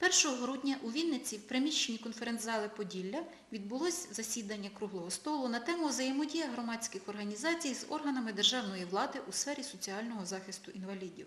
1 грудня у Вінниці в приміщенні конференц-зали Поділля відбулось засідання круглого столу на тему взаємодія громадських організацій з органами державної влади у сфері соціального захисту інвалідів.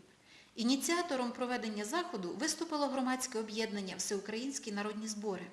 Ініціатором проведення заходу виступило громадське об'єднання Всеукраїнські народні збори.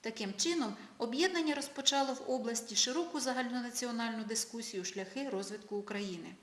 Таким чином, об'єднання розпочало в області широку загальнонаціональну дискусію шляхи розвитку України.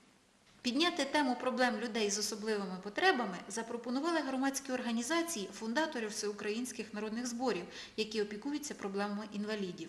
Підняти тему проблем людей з особливими потребами запропонували громадські організації фундаторів всеукраїнських народних зборів, які опікуються проблемами інвалідів.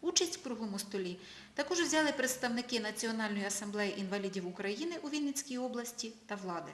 Участь в круглому столі також взяли представники Національної асамблеї інвалідів України у Вінницькій області та влади.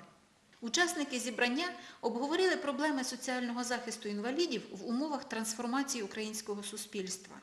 Учасники зібрання обговорили проблеми соціального захисту інвалідів в умовах трансформації українського суспільства.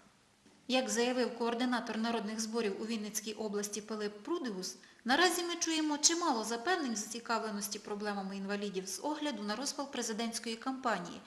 Як заявив координатор народних зборів у Вінницькій області Пилип Прудеус, наразі ми чуємо чимало запевнень зацікавленості проблемами інвалідів з огляду на розпал президентської кампанії.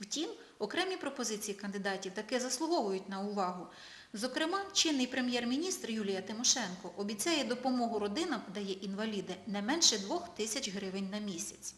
Втім, окремі пропозиції кандидатів таки заслуговують на увагу. Зокрема, чинний прем'єр-міністр Юлія Тимошенко обіцяє допомогу родинам, дає інваліди, не менше 2 тисяч гривень на місяць.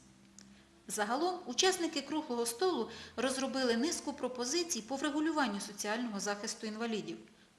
Загалом учасники круглого столу розробили низку пропозицій по врегулюванню соціального захисту інвалідів.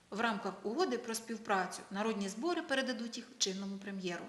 В рамках угоди про співпрацю народні збори передадуть їх чинному прем'єру.